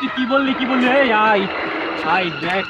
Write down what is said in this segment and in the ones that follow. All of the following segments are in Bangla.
কি বললি কি বললি? এই আই আই দেখ।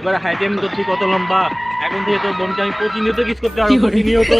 এবার হাইটে আমি তোর কত লম্বা। এখন থেকে তোর বোনকে আমি প্রতিনিয়ত কিস করতে পারব প্রতিনিয়ত।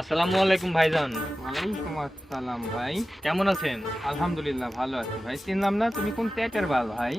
আসসালামু আলাইকুম ভাইজান। ওয়ালাইকুম আসসালাম ভাই। কেমন আছেন? আলহামদুলিল্লাহ ভালো আছি ভাই। চিনলাম না তুমি কোন পেটের বাল ভাই?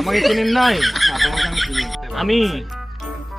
আমাকে চেনেন নাই? আমি।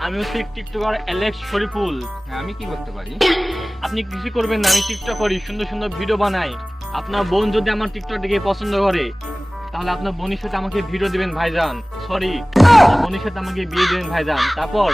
আমি হচ্ছে টিকটকার অ্যালেক্স শরীফুল। হ্যাঁ, আমি কি করতে পারি? আপনি কিছু করবেন না আমি টিকটক করি সুন্দর সুন্দর ভিডিও বানাই। আপনার বোন যদি আমার টিকটক দেখে পছন্দ করে তাহলে আপনার বোনের সাথে আমাকে ভিডিও দিবেন ভাইজান। সরি বোনের সাথে আমাকে বিয়ে দিবেন ভাইজান। তারপর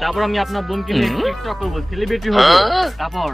তারপর আমি আপনার বোনকে নিয়ে টিকটক করব সেলিব্রিটি হব। তারপর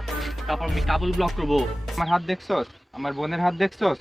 তারপর আমি কাবুল ব্লগ করব। আমার হাত দেখছস? আমার বোনের হাত দেখছস?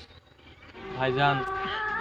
ভাইজান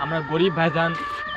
আমরা গরিব ভাইজান।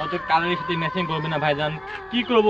অত কালারের সাথে ম্যাচিং করবে না ভাইজান। কি করব?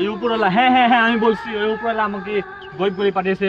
এই উপরওয়ালা হ্যাঁ হ্যাঁ হ্যাঁ আমি বলছি ওই উপরওয়ালা আমাকে গরিব গরিব পাঠিয়েছে।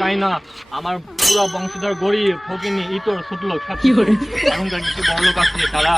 তাই না আমার পুরো বংশধর গরিব ফকিনি ইতর সুতলোক সব এখনকার কিছু বড় লোক আছে তারা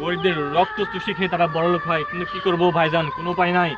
গরিবদের রক্ত চুষে খেয়ে তারা বড় লোক হয়। কিন্তু কি করব ভাইজান কোনো উপায় নাই।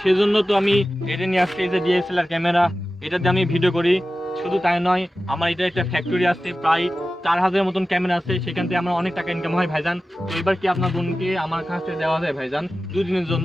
সেজন্য তো আমি এটা নিয়ে আসছি এই যে ডিএসএলআর ক্যামেরা এটা দিয়ে আমি ভিডিও করি। শুধু তাই নয় আমার এটা একটা ফ্যাক্টরি আছে প্রায় চার হাজারের মতন ক্যামেরা আছে সেখান থেকে আমার অনেক টাকা ইনকাম হয় ভাইজান। তো এবার কি আপনার বোনকে আমার কাছে দেওয়া যায় ভাইজান? দুদিনের জন্য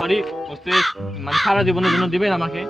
সরি হচ্ছে মানে সারা জীবনের জন্য দিবেন আমাকে?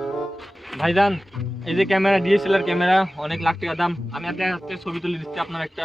ভাইজান এই যে ক্যামেরা ডিএসএলআর ক্যামেরা অনেক লাখ টাকা দাম। আমি একটা একটা ছবি তুলে দিচ্ছি আপনার একটা।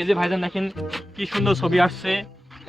এই যে ভাইজান দেখেন কি সুন্দর ছবি আসছে।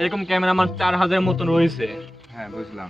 এরকম ক্যামেরা আমার চার হাজারের মতন রয়েছে। হ্যাঁ বুঝলাম।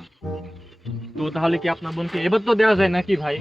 তো তাহলে কি আপনার বোনকে এবার তো দেওয়া যায় নাকি ভাই?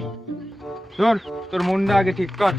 তোর তোর মনটা আগে ঠিক কর।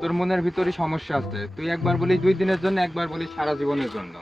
তোর মনের ভিতরে সমস্যা আছে। তুই একবার বলি দুই দিনের জন্য একবার বলি সারা জীবনের জন্য।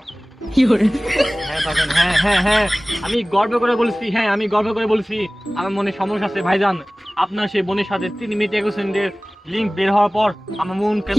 হ্যাঁ ভাইজান হ্যাঁ হ্যাঁ হ্যাঁ। আমি গর্ব করে বলছি হ্যাঁ আমি গর্ব করে বলছি। আমার মনে সমস্যা আছে ভাইজান। আপনার সেই বোনের সাথে তিন মিনিট একুশ সেকেন্ডের লিঙ্ক বের হওয়ার পর আমার মন কেন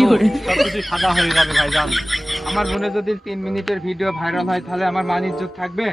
সবকিছু সাদা হয়ে যাবে ভাইজান? আমার মনে যদি তিন মিনিটের ভিডিও ভাইরাল হয় তাহলে আমার মান ইজ্জত থাকবে?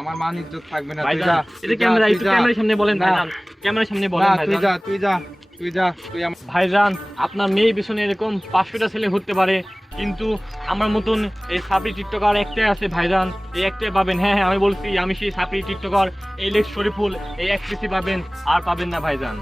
আমার মান ইজ্জত থাকবে না তুই যা। এটা ক্যামেরা একটু ক্যামেরার সামনে বলেন। ভাইজান। ক্যামেরার সামনে বলেন তুই যা তুই যা তুই যা তুই আমার ভাইজান আপনার মেয়ে পিছনে এরকম পাঁচশোটা ছেলে ঘুরতে পারে। কিন্তু আমার মতন এই সাপড়ি টিকটকার একটাই আছে ভাইজান। এই একটাই পাবেন। হ্যাঁ হ্যাঁ আমি বলছি আমি সেই সাপড়ি টিকটকার এই লেখ শরীফুল এই এক একটিসি পাবেন আর পাবেন না ভাইজান।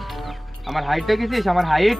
আমার হাইটটা গেছিস আমার হাইট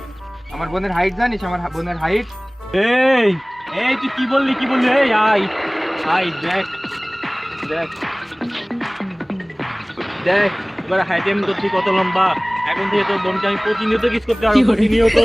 আমার বোনের হাইট জানিস? আমার বোনের হাইট এই এই তুই কি বললি কি বললি? এই আই আই দেখ দেখ দেখ এবার হাইটে আমি তোর ঠিক কত লম্বা? এখন থেকে তোর বোনকে আমি প্রতিনিয়ত কিস করতে পারব প্রতিনিয়ত।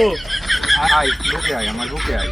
আয় বুকে আয় আমার বুকে আয়।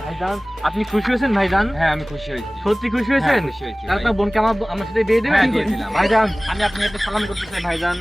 ভাইজান আপনি খুশি হয়েছেন ভাইজান? হ্যাঁ আমি খুশি হয়েছি। সত্যি খুশি হয়েছেন? হ্যাঁ। আপনার বোনকে আমার আমার সাথে বিয়ে দেবেন হ্যাঁ। ভাইজান। আমি আপনাকে একটা সালাম করতে চাই ভাইজান।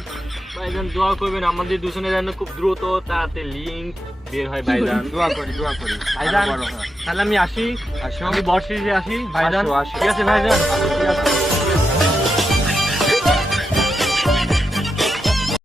ভাইজান দোয়া করবেন আমাদের দুজনের যেন খুব দ্রুত তাতে লিঙ্ক বের হয় ভাইজান। দোয়া করি দোয়া করি। ভাইজান হয়। তাহলে আমি আসি। আসো। আমি বর্ষে আসি ভাইজান। আসো, আসো। ঠিক আছে ভাইজান? ঠিক আছে।